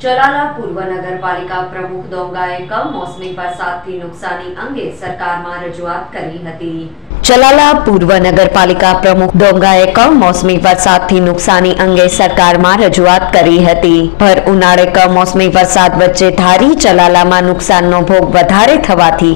ચલાલા પૂર્વ નગરપાલિકા પ્રમુખ દોંગાએ કમોસમી વરસાદથી નુકસાની અંગે સરકારમાં રજૂઆત કરી હતી. ચલાલા પૂર્વ નગરપાલિકા પ્રમુખ ડોંગાએ કમોસમી વરસાદથી નુકસાની અંગે સરકારમાં રજૂઆત કરી હતી. ભર ઉનાળે કમોસમી વરસાદ વચ્ચે ધારી ચલાલામાં નુકસાનનો ભોગ વધારે થવાથી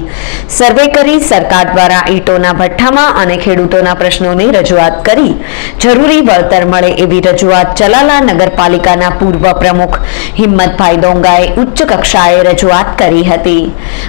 સર્વે કરી સરકાર દ્વારા ઈંટોના ભઠ્ઠામાં અને ખેડૂતોના પ્રશ્નોની રજૂઆત કરી. જરૂરી વળતર મળે એવી રજૂઆત ચલાલા નગરપાલિકાના પૂર્વ પ્રમુખ હિંમતભાઈ ડોંગાએ ઉચ્ચ કક્ષાએ રજૂઆત કરી હતી.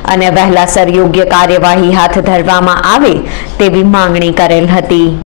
અને વહેલાસર યોગ્ય કાર્યવાહી હાથ ધરવામાં આવે તેવી માંગણી કરેલ હતી.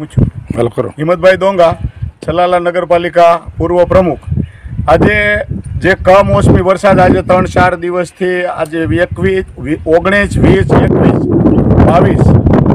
પૂછ્યું. હાલો કરો. હિંમતભાઈ દોંગા છલાલા નગરપાલિકા પૂર્વ પ્રમુખ. આજે જે કમોસમી વરસાદ આજે ત્રણ ચાર દિવસથી આજે એકવીસ ઓગણીસ વીસ એકવીસ બાવીસ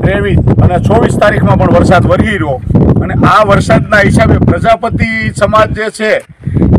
ત્રેવીસ અને ચોવીસ તારીખમાં પણ વરસાદ વરસી રહ્યો. અને આ વરસાદના હિસાબે પ્રજાપતિ સમાજ જે છે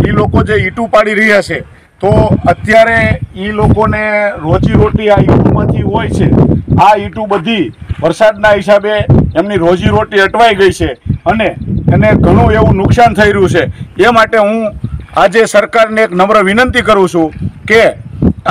એ લોકો જે ઈટું પાડી રહ્યા છે તો અત્યારે એ લોકોને રોજીરોટી આ ઈટુમાંથી હોય છે. આ ઈટું બધી વરસાદના હિસાબે એમની રોજીરોટી અટવાઈ ગઈ છે અને એને ઘણું એવું નુકસાન થઈ રહ્યું છે. એ માટે હું આજે સરકારને એક નમ્ર વિનંતી કરું છું કે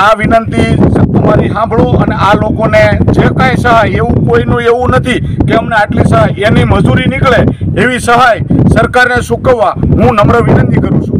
આ વિનંતી તમારી સાંભળો અને આ લોકોને જે કાંઈ સહાય, એવું કોઈનું એવું નથી કે અમને આટલી સહાય, એની મજૂરી નીકળે એવી સહાય સરકારને ચૂકવવા હું નમ્ર વિનંતી કરું છું.